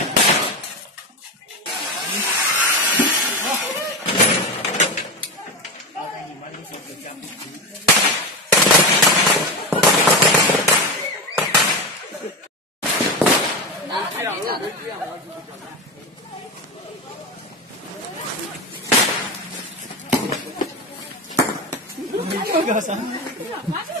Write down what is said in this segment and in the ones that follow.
这个啥？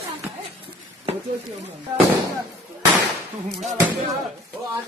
我这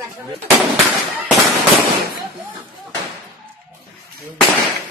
是嘛。